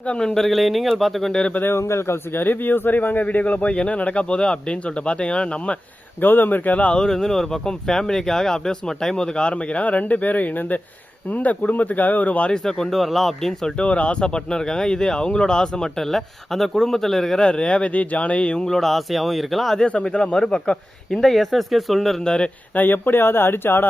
வணக்கம் நண்பர்களே நீங்கள் பார்த்து கொண்டு இருப்பதே உங்கள் கல்சிகா ரிவ்யூ சரி வாங்க வீடியோக்குள்ள போய் என்ன நடக்க போகுது அப்படின்னு சொல்லிட்டு பார்த்தீங்கன்னா நம்ம கௌதம் இருக்கார்ல அவர் வந்து ஒரு பக்கம் ஃபேமிலிக்காக அப்படியே சும்மா டைம் ஒதுக்க ஆரம்பிக்கிறாங்க. ரெண்டு பேரும் இணைந்து இந்த குடும்பத்துக்காக ஒரு வாரிசை கொண்டு வரலாம் அப்படின்னு சொல்லிட்டு ஒரு ஆசைப்பட்டுன்னு இருக்காங்க. இது அவங்களோட ஆசை மட்டும் இல்லை அந்த குடும்பத்தில் இருக்கிற ரேவதி ஜானகி இவங்களோட ஆசையாகவும் இருக்கலாம். அதே சமயத்தில் மறுபக்கம் இந்த எஸ்எஸ்கே சொல்லிட்டு இருந்தார். நான் எப்படியாவது அடித்து ஆட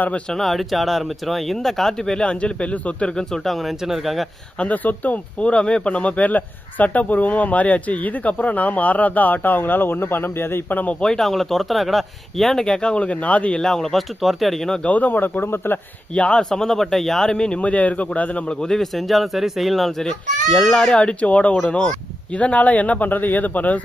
ஆரம்பிச்சிட்டேன்னா அடித்து ஆட ஆரம்பிச்சிருவேன். இந்த கார்த்தி பேர்ல அஞ்சலி பேர்லேயும் சொத்து இருக்குன்னு சொல்லிட்டு அவங்க நினச்சின்னு இருக்காங்க. அந்த சொத்தும் பூராமே இப்போ நம்ம பேரில் சட்டப்பூர்வமாக மாறியாச்சு. இதுக்கப்புறம் நாம் ஆடுறதா ஆட்டம் அவங்களால ஒன்றும் பண்ண முடியாது. இப்போ நம்ம போயிட்டு அவங்கள துரத்துனா கூட ஏன்னு கேட்க அவங்களுக்கு நாதி இல்லை. அவங்கள ஃபஸ்ட்டு துரத்தி அடிக்கணும். கௌதமோட குடும்பத்தில் யார் சம்மந்தப்பட்ட யாருமே நிம்மதியாக இருக்கக்கூடாது. நம்மளுக்கு உதவி செஞ்சாலும் சரி செய்யலனாலும் சரி எல்லாரையும் அடித்து ஓட விடணும். இதனால் என்ன பண்ணுறது ஏது பண்ணுறதுன்னு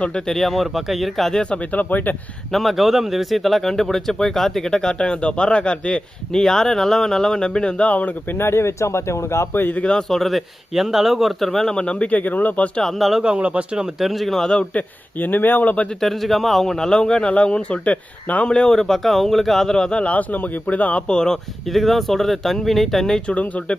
சொல்லிட்டு தெரியாமல் ஒரு பக்கம் இருக்குது அதே சமயத்தில் போயிட்டு நம்ம கௌதம் இந்த விஷயத்தெல்லாம் கண்டுபிடிச்சி போய் கார்த்திக்கிட்ட காட்டுறாங்க. இந்த பர்றா கார்த்தி நீ யாரை நல்லவன் நல்லவன் நம்பின்னு இருந்தோ அவனுக்கு பின்னாடியே வச்சான் பார்த்தேன் உனக்கு ஆப்பு. இதுக்கு தான் சொல்கிறது எந்த அளவுக்கு ஒருத்தர் மேலே நம்ம நம்பிக்கை வைக்கிறோம்ல ஃபஸ்ட்டு அந்த அளவுக்கு அவங்கள ஃபஸ்ட்டு நம்ம தெரிஞ்சுக்கணும். அதை விட்டு இன்னுமே அவங்கள பற்றி தெரிஞ்சுக்காம அவங்க நல்லவங்க நல்லவங்கன்னு சொல்லிட்டு நாமளே ஒரு பக்கம் அவங்களுக்கு ஆதரவாக தான் லாஸ்ட் நமக்கு இப்படி தான் ஆப்பு வரும். இதுக்கு தான் சொல்கிறது தன்வினை தன்னை சுடும்னு சொல்லிட்டு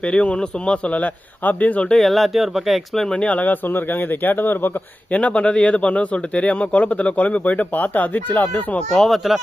பெரியவங்க ஒன்றும் சும்மா சொல்லலை. அப்படின்னு சொல்லிட்டு எல்லாத்தையும் ஒரு பக்கம் எக்ஸ்பிளைன் பண்ணி அழகாக சொல்லியிருக்காங்க இதை கேட்டதும் ஒரு பக்கம். என்ன பண்ணுறது ஏது பண்ணுறது சொல்லிட்டு தெரியாமல் குழப்பத்தில் குழம்பி போயிட்டு பார்த்து அதிர்ச்சியில் அப்படியே சும்மா கோவத்தில்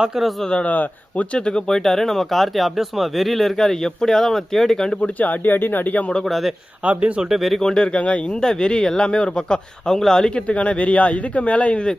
ஆக்ரோஷத்தோட உச்சத்துக்கு போயிட்டாரு. நம்ம கார்த்தி அப்படியே சும்மா வெறியில் இருக்காரு. எப்படியாவது அவனை தேடி கண்டுபிடிச்சி அடி அடின்னு அடிக்காம விடக்கூடாது அப்படின்னு சொல்லிட்டு வெறி கொண்டு இருக்காங்க. இந்த வெறி எல்லாமே ஒரு பக்கம். அவங்கள அழிக்கிறதுக்கான வெறியா? இதுக்கு மேலே இது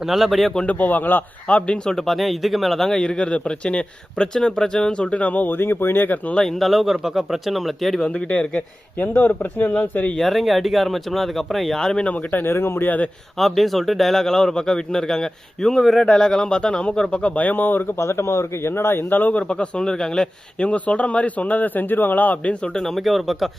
நல்லபடியாக கொண்டு போவாங்களா அப்படின்னு சொல்லிட்டு பார்த்தீங்கன்னா இதுக்கு மேலே தாங்க இருக்கிறது பிரச்சனை. பிரச்சனை பிரச்சனைன்னு சொல்லிட்டு நம்ம ஒதுங்கி போயினே இருக்கிறதுனால இந்த அளவுக்கு ஒரு பக்கம் பிரச்சனை நம்மளை தேடி வந்துக்கிட்டே இருக்கு. எந்த ஒரு பிரச்சனை இருந்தாலும் சரி இறங்கி அடிக்க ஆரம்பிச்சோம்னா அதுக்கப்புறம் யாருமே நம்மக்கிட்ட நெருங்க முடியாது அப்படின்னு சொல்லிட்டு dialogue எல்லாம் ஒரு பக்கம் விட்டுன்னு இருக்காங்க. இவங்க விடுற dialogue எல்லாம் பார்த்தா நமக்கு ஒரு பக்கம் பயமாகவும் இருக்குது பதட்டமாகவும் இருக்குது என்னடா இந்த அளவுக்கு ஒரு பக்கம் சொல்லியிருக்காங்களே இவங்க சொல்கிற மாதிரி சொன்னதை செஞ்சிருவாங்களா அப்படின்னு சொல்லிட்டு நமக்கே ஒரு பக்கம்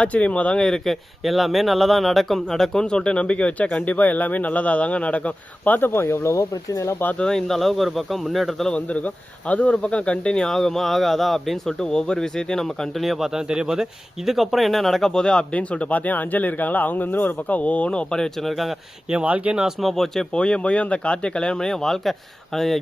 ஆச்சரியமாக தாங்க இருக்குது எல்லாமே நல்லதாக நடக்கும் நடக்கும்னு சொல்லிட்டு நம்பிக்கை வச்சா கண்டிப்பாக எல்லாமே நல்லதாக தாங்க நடக்கும். பார்த்து பார்த்துப்போம் எவ்வளவோ பிரச்சனையெல்லாம் பார்த்து தான் இந்த அளவுக்கு ஒரு பக்கம் முன்னேற்றத்தில் வந்திருக்கும். அது ஒரு பக்கம் கண்டினியூ ஆகுமா ஆகாதா அப்படின்னு சொல்லிட்டு ஒவ்வொரு விஷயத்தையும் நம்ம கண்டினியூவாக பார்த்தா தெரிய போகுது. இதுக்கப்புறம் என்ன நடக்க போகுது அப்படின்னு சொல்லிட்டு பார்த்தீங்கன்னா அஞ்சலி இருக்காங்களா அவங்க வந்து ஒரு பக்கம் ஒவ்வொன்றும் ஒப்பரை வச்சுன்னு இருக்காங்க என் வாழ்க்கையே நாசமாக போச்சு போயும் போயும் அந்த கார்த்தியை கல்யாணம் பண்ணி என் வாழ்க்கை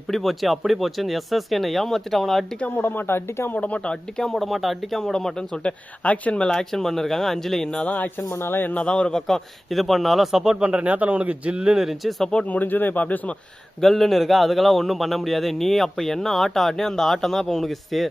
இப்படி போச்சு அப்படி போச்சு இந்த எஸ்எஸ்கே என்ன ஏமாத்திட்டு அவனை அடிக்காம விட மாட்டான் அடிக்காம விட மாட்டான் அடிக்காம விட மாட்டான் அடிக்காம விட மாட்டேன்னு சொல்லிட்டு ஆக்ஷன் மேலே ஆக்ஷன் பண்ணிருக்காங்க. அஞ்சலி என்னதான் ஆக்ஷன் பண்ணாலும் என்னதான் ஒரு பக்கம் இது பண்ணாலும் சப்போர்ட் பண்ணுற நேரத்தில் உனக்கு ஜில்லுன்னு இருந்துச்சு. சப்போர்ட் முடிஞ்சதும் இப்போ அப்படியே சும்மா கல்லுன்னு இருக்கா? அதுக்கெல்லாம் ஒன்றும் பண்ண முடியாது. நீ அப்போ என்ன ஆட்டம் ஆடினே அந்த ஆட்டம் தான் இப்போ உனக்கு சே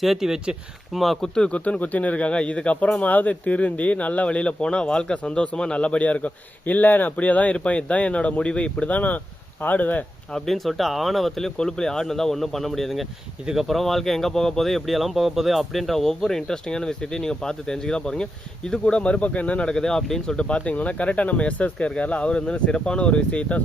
சேர்த்தி வச்சு சும்மா குத்து குத்துன்னு குத்தின்னு இருக்காங்க. இதுக்கப்புறமாவது திருந்தி நல்ல வழியில் போனால் வாழ்க்கை சந்தோஷமாக நல்லபடியாக இருக்கும். இல்லை நான் அப்படியே தான் இருப்பேன். இதுதான் என்னோட முடிவு. இப்படி தான் நான் ஆடுவேன். அப்படின்னு சொல்லிட்டு ஆணவத்திலையும் கொழுப்புலையும் ஆடினதா ஒன்றும் பண்ண முடியாதுங்க. இதுக்கப்புறம் வாழ்க்கை எங்கே போக போகுது எப்படியெல்லாம் போக போகுது அப்படின்ற ஒவ்வொரு இன்ட்ரெஸ்டிங்கான விஷயத்தையும் நீங்கள் பார்த்து தெரிஞ்சுக்க தான் போகிறீங்க இது கூட மறுபக்கம் என்ன நடக்குது அப்படின்னு சொல்லிட்டு பார்த்தீங்கன்னா கரெக்டாக நம்ம எஸ்எஸ்கே இருக்கார்ல அவர் வந்து சிறப்பான ஒரு விஷயத்த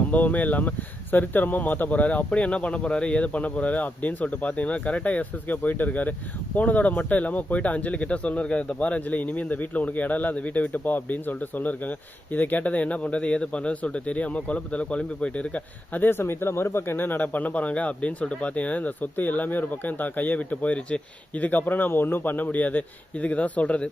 சம்பவமே இல்லாமல் சரித்திரமாக மாற்ற போகிறாரு அப்படி என்ன பண்ண போகிறாரு ஏது பண்ண போகிறாரு அப்படின்னு சொல்லிட்டு பார்த்தீங்கன்னா கரெக்டாக எஸ்எஸ்கே போயிட்டு இருக்காரு. போனதோட மட்டும் இல்லாமல் போயிட்டு அஞ்சலி கிட்ட சொல்லிருக்காரு இந்த பாரு அஞ்சலி இனிமேல் இந்த வீட்டில் உனக்கு இடம் இல்லை அந்த வீட்டை விட்டு போ அப்படின்னு சொல்லிட்டு சொல்லிருக்காங்க. இதை கேட்டதை என்ன பண்ணுறது ஏது பண்ணுறதுன்னு சொல்லிட்டு தெரியாமல் குழப்பத்தில் குழம்பி போயிட்டு இருக்க. அதே சமயத்தில் மறுபக்கம் என்ன நட பண்ண போகிறாங்க அப்படின்னு சொல்லிட்டு பார்த்தீங்கன்னா இந்த சொத்து எல்லாமே ஒரு பக்கம் த கையை விட்டு போயிருச்சு. இதுக்கப்புறம் நம்ம ஒன்றும் பண்ண முடியாது. இதுக்கு தான் சொல்கிறது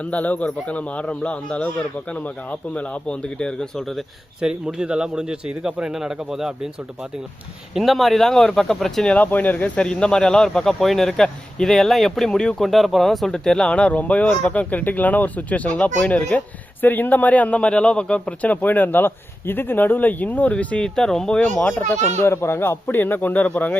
எந்த அளவுக்கு ஒரு பக்கம் நம்ம ஆடுறோம்ல அந்த அளவுக்கு ஒரு பக்கம் நமக்கு ஆப்பு மேலே ஆப்பு வந்துக்கிட்டே இருக்குன்னு சொல்கிறது சரி முடிஞ்சதெல்லாம் முடிஞ்சிருச்சு. இதுக்கப்புறம் என்ன நடக்க போகுது அப்படின்னு சொல்லிட்டு பார்த்தீங்களா இந்த மாதிரி தாங்க ஒரு பக்கம் பிரச்சனையெல்லாம் போயின்னு இருக்குது சரி இந்த மாதிரியெல்லாம் ஒரு பக்கம் போயின்னு இருக்க. இதையெல்லாம் எப்படி முடிவு கொண்டு வர போகிறாங்கன்னு சொல்லிட்டு தெரியல. ஆனால் ரொம்பவே ஒரு பக்கம் கிரிட்டிக்கலான ஒரு சுச்சுவேஷன் தான் போயின்னு இருக்குது சரி இந்த மாதிரி அந்த மாதிரி எல்லாம் பக்கம் பிரச்சனை போயின்னு இருந்தாலும் இதுக்கு நடுவில் இன்னொரு விஷயத்த ரொம்பவே மாற்றத்தை கொண்டு வர போகிறாங்க அப்படி என்ன கொண்டு வர போகிறாங்க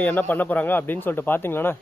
என்ன பண்ண போகிறாங்க அப்படின்னு சொல்லிட்டு பார்த்தீங்களா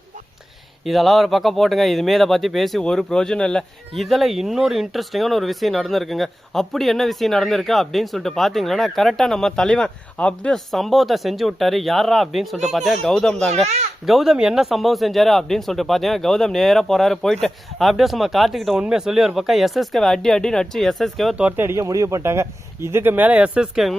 இதெல்லாம் ஒரு பக்கம் போட்டுங்க. இதுமே இதை பற்றி பேசி ஒரு ப்ரோஜனம் இல்லை. இதில் இன்னொரு இன்ட்ரெஸ்டிங்கான ஒரு விஷயம் நடந்திருக்குங்க. அப்படி என்ன விஷயம் நடந்திருக்கு அப்படின்னு சொல்லிட்டு பார்த்தீங்கன்னா கரெக்டாக நம்ம தலைவன் அப்படியே சம்பவத்தை செஞ்சு விட்டாரு. யாரா அப்படின்னு சொல்லிட்டு பார்த்தீங்கன்னா கௌதம் தாங்க. கௌதம் என்ன சம்பவம் செஞ்சார் அப்படின்னு சொல்லிட்டு பார்த்தீங்கன்னா கௌதம் நேராக போகிறாரு போயிட்டு அப்படியே சும்மா கார்த்திக்கிட்ட உண்மையை சொல்லி ஒரு பக்கம் எஸ்எஸ்கேவை அடி அடின்னு அடிச்சு எஸ்எஸ்கேவை துரத்தி அடிக்க முடிவு பண்ணிட்டாங்க. இதுக்கு மேலே எஸ்எஸ்கே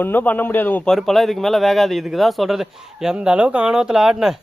ஒன்றும் பண்ண முடியாது. உங்கள் பருப்பெல்லாம் இதுக்கு மேலே வேகாது. இதுக்கு தான் சொல்கிறது எந்த அளவுக்கு ஆணவத்தில் ஆடினேன்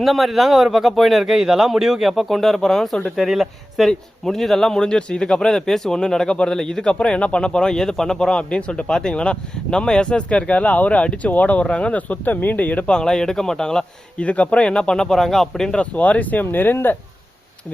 இந்த மாதிரி தாங்க ஒரு பக்கம் போயின்னு இருக்கு. இதெல்லாம் முடிவுக்கு எப்போ கொண்டு வர போகிறாங்கன்னு சொல்லிட்டு தெரியல. சரி முடிஞ்சதெல்லாம் முடிஞ்சிருச்சு. இதுக்கப்புறம் இதை பேசி ஒன்றும் நடக்க போகிறதில்ல இதுக்கப்புறம் என்ன பண்ண போகிறோம் ஏது பண்ண போகிறோம் அப்படின்னு சொல்லிட்டு பார்த்தீங்கன்னா நம்ம எஸ்எஸ்கே இருக்கார்ல அவரை அடித்து ஓட விடுறாங்க. அந்த சொத்தை மீண்டு எடுப்பாங்களா எடுக்க மாட்டாங்களா? இதுக்கப்புறம் என்ன பண்ண போகிறாங்க அப்படின்ற சுவாரஸ்யம் நிறைந்த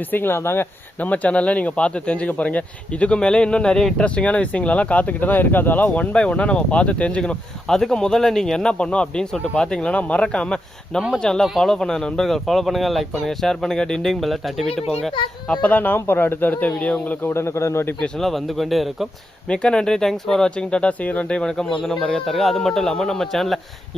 விஷயங்களாக தாங்க நம்ம சேனலில் நீங்கள் பார்த்து தெரிஞ்சுக்க போகிறீங்க இதுக்கு மேலே இன்னும் நிறைய இன்ட்ரெஸ்டிங்கான விஷயங்களெல்லாம் காத்துக்கிட்டு தான் இருக்குது அதெல்லாம் ஒன் பை ஒன்னாக நம்ம பார்த்து தெரிஞ்சுக்கணும். அதுக்கு முதல்ல நீங்கள் என்ன பண்ணணும் அப்படின்னு சொல்லிட்டு பார்த்தீங்கன்னா மறக்காமல் நம்ம சேனலை ஃபாலோ பண்ண நண்பர்கள் ஃபாலோ பண்ணுங்கள் லைக் பண்ணுங்கள் ஷேர் பண்ணுங்கள் டிண்டிங் பெல்லை தட்டி விட்டு போங்க. அப்போ தான் நாம் போகிற அடுத்தடுத்த வீடியோ உங்களுக்கு உடனுக்குடன் நோட்டிஃபிகேஷனில் வந்து கொண்டே இருக்கும். மிக்க நன்றி. தேங்க்ஸ் ஃபார் வாட்சிங் டாட்டா சீ நன்றி வணக்கம். வந்தனம் வருக தருக. அது மட்டும் இல்லாமல் நம்ம சேனலில்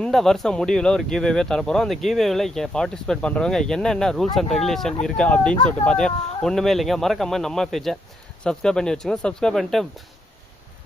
இந்த வருஷம் முடிவில் ஒரு கிவ்வே தரப்போகிறோம் அந்த கிவ்வேவில் பார்ட்டிசிபேட் பண்ணுறவங்க என்னென்ன ரூல்ஸ் அண்ட் ரெகுலேஷன் இருக்குது அப்படின்னு சொல்லி சொல்லிட்டு பார்த்தீங்கன்னா ஒன்றுமே இல்லைங்க. மறக்காமல் நம்ம பேஜை சப்ஸ்கிரைப் பண்ணி வச்சுக்கோங்க. சப்ஸ்கிரைப் பண்ணிட்டு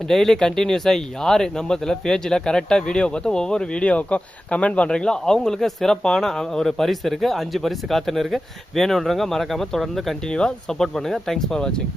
டெய்லி கண்டினியூஸாக யார் நம்ம இதில் பேஜில் கரெக்டாக வீடியோ பார்த்து ஒவ்வொரு வீடியோவுக்கும் கமெண்ட் பண்ணுறீங்களோ அவங்களுக்கு சிறப்பான ஒரு பரிசு இருக்குது அஞ்சு பரிசு காத்துன்னு இருக்குது வேணுன்றவங்க மறக்காமல் தொடர்ந்து கண்டினியூவாக சப்போர்ட் பண்ணுங்கள் தேங்க்ஸ் ஃபார் வாட்சிங்